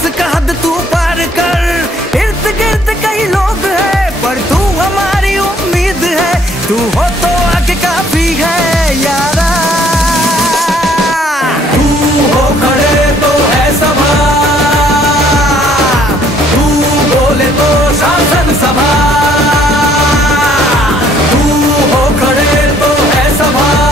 इसका हद तू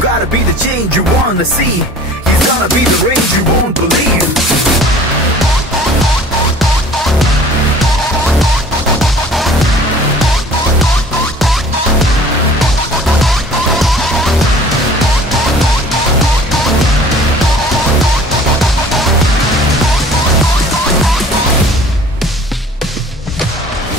gotta be the change you wanna see. He's gonna be the range you won't believe.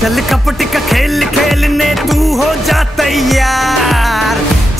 चल कपट का खेल खेलने तू हो जा तैयार।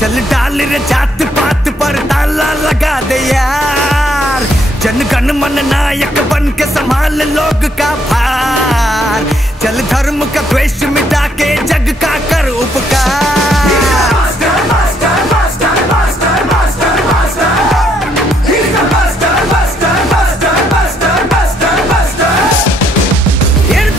चल डाल रे जात पात पर ताला लगा दे यार। जन गण मन नायक बन के संभाल लोग का भार। चल धर्म का द्वेष मिटा